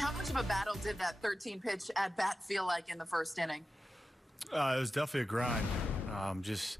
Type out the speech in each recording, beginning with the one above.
how much of a battle did that 13 pitch at bat feel like in the first inning? Uh, it was definitely a grind. Um, just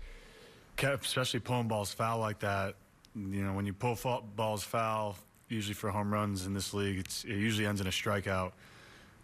kept, especially pulling balls foul like that. You know, when you pull balls foul, usually for home runs in this league, it usually ends in a strikeout.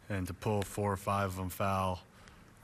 And to pull four or five of them foul,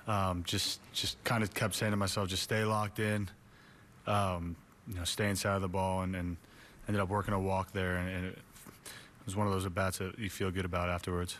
um, just just kind of kept saying to myself, just stay locked in, um, you know, stay inside of the ball, and, and ended up working a walk there, and, and it was one of those at bats that you feel good about afterwards.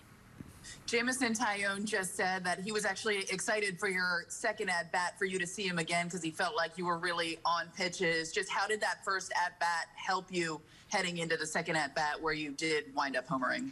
Jameson Taillon just said that he was actually excited for your second at bat for you to see him again because he felt like you were really on pitches. Just how did that first at bat help you heading into the second at bat where you did wind up homering?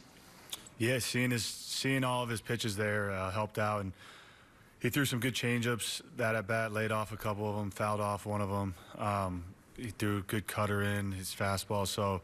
Yeah, seeing his seeing all of his pitches there uh, helped out, and he threw some good changeups that at bat, laid off a couple of them, fouled off one of them. Um, he threw a good cutter in his fastball. So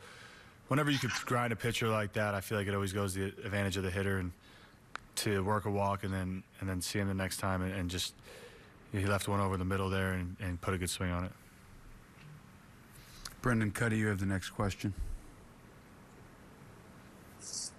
whenever you could grind a pitcher like that, I feel like it always goes the advantage of the hitter and to work a walk and then and then see him the next time and, and just he left one over the middle there and, and put a good swing on it. Brendan Kuty, you have the next question.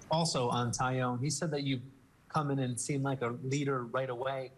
Also on Taillon, he said that you come in and seem like a leader right away.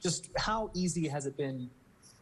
Just how easy has it been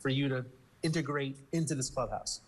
for you to integrate into this clubhouse?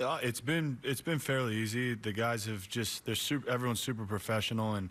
Uh, it's been it's been fairly easy. The guys have just they're super. Everyone's super professional and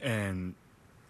and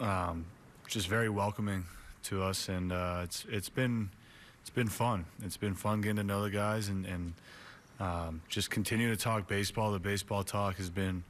um, just very welcoming to us, and uh, it's it's been it's been fun. It's been fun getting to know the guys and and um, just continue to talk baseball. The baseball talk has been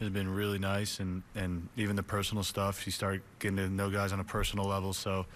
has been really nice, and and even the personal stuff. You start getting to know guys on a personal level, so.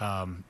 Um,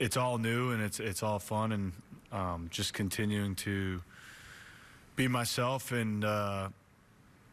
it's all new and it's it's all fun and um, just continuing to be myself and uh,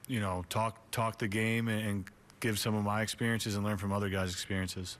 you know talk talk the game and, and, give some of my experiences and learn from other guys' experiences.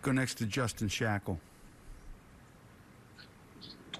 Go next to Justin Shackle.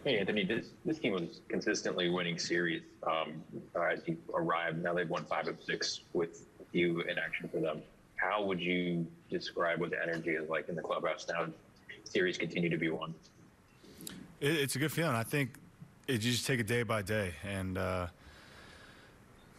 Hey Anthony, this this team was consistently winning series um, as you arrived. Now they've won five of six with you in action for them. How would you describe what the energy is like in the clubhouse now? Series continue to be won. It, it's a good feeling. I think it, you just take it day by day, and uh,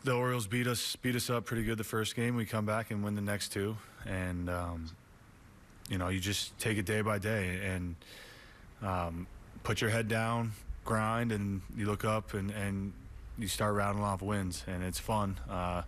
the Orioles beat us beat us up pretty good the first game. We come back and win the next two, and um, you know you just take it day by day and um, put your head down, grind, and you look up and and you start rounding off wins, and it's fun. Uh,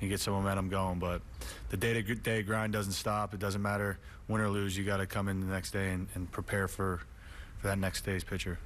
you get some momentum going. But the day to day grind doesn't stop. It doesn't matter win or lose. You got to come in the next day and, and prepare for for that next day's pitcher.